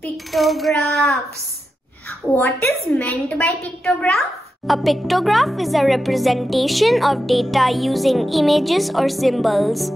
Pictographs. What is meant by pictograph? A pictograph is a representation of data using images or symbols.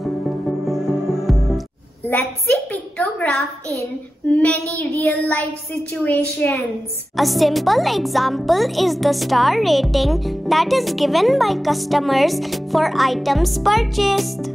Let's see pictograph in many real life situations. A simple example is the star rating that is given by customers for items purchased.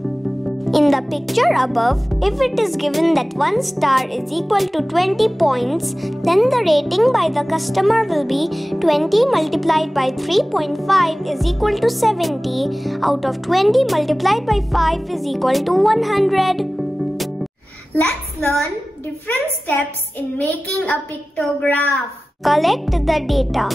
In the picture above, if it is given that 1 star is equal to 20 points, then the rating by the customer will be 20 multiplied by 3.5 is equal to 70 out of 20 multiplied by 5 is equal to 100. Let's learn different steps in making a pictograph. Collect the data.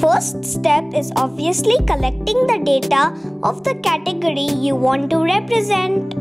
First step is obviously collecting the data of the category you want to represent.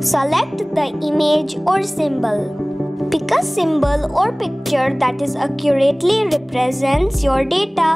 Select the image or symbol. Pick a symbol or picture that is accurately represents your data.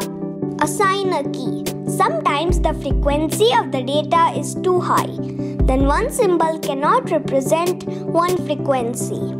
Assign a key. Sometimes the frequency of the data is too high. Then one symbol cannot represent one frequency.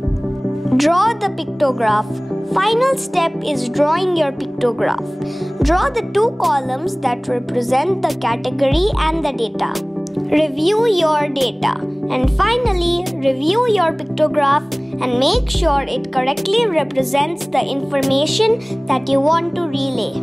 Draw the pictograph. Final step is drawing your pictograph. Draw the two columns that represent the category and the data. Review your data and finally review your pictograph and make sure it correctly represents the information that you want to relay.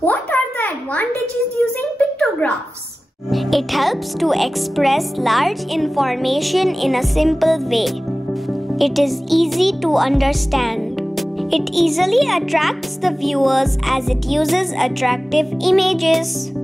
What are the advantages using pictographs? It helps to express large information in a simple way. It is easy to understand. It easily attracts the viewers as it uses attractive images.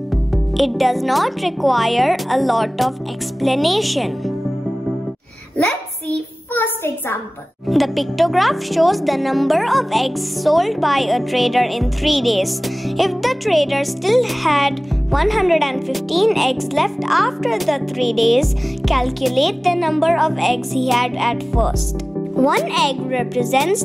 It does not require a lot of explanation. Let's see first example. The pictograph shows the number of eggs sold by a trader in 3 days. If the trader still had 115 eggs left after the 3 days, calculate the number of eggs he had at first. 1 egg represents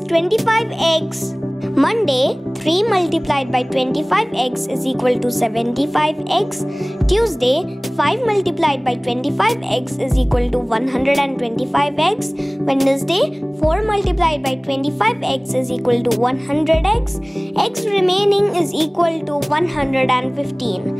25 eggs. Monday, 3 multiplied by 25x is equal to 75x. Tuesday, 5 multiplied by 25x is equal to 125x. Wednesday, 4 multiplied by 25x is equal to 100x. x remaining is equal to 115.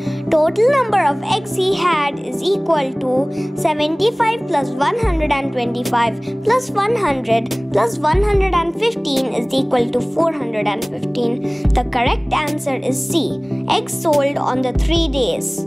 Total number of x he had is equal to 75 plus 125 plus 100 plus 115 is equal to 415. The correct answer is C. Eggs sold on the 3 days.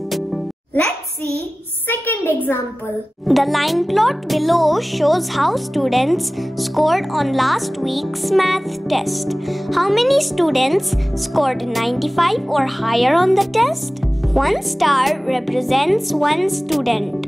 Let's see second example. The line plot below shows how students scored on last week's math test. How many students scored 95 or higher on the test? One star represents one student.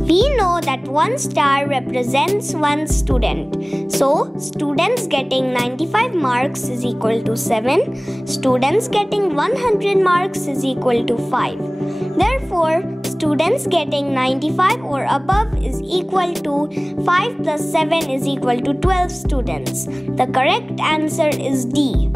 We know that one star represents one student. So, students getting 95 marks is equal to 7. Students getting 100 marks is equal to 5. Therefore, students getting 95 or above is equal to 5 plus 7 is equal to 12 students. The correct answer is D.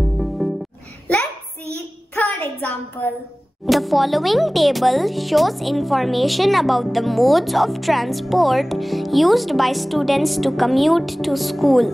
Let's see third example. The following table shows information about the modes of transport used by students to commute to school.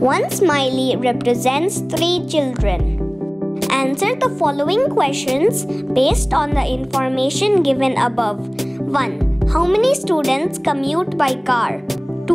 One smiley represents three children. Answer the following questions based on the information given above. 1. How many students commute by car? 2.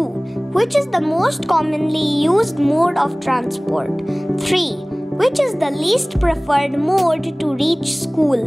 Which is the most commonly used mode of transport? 3. Which is the least preferred mode to reach school?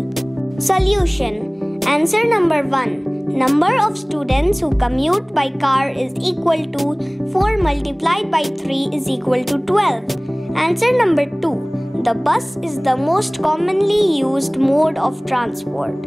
Solution Answer number 1. Number of students who commute by car is equal to 4 multiplied by 3 is equal to 12. Answer number 2. The bus is the most commonly used mode of transport.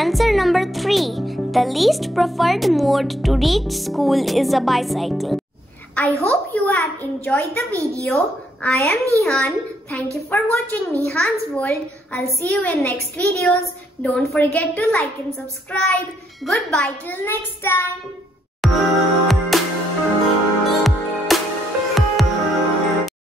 Answer number 3. The least preferred mode to reach school is a bicycle. I hope you have enjoyed the video. I am Nihaan. Thank you for watching Nihaan's World. I'll see you in next videos. Don't forget to like and subscribe. Goodbye till next time.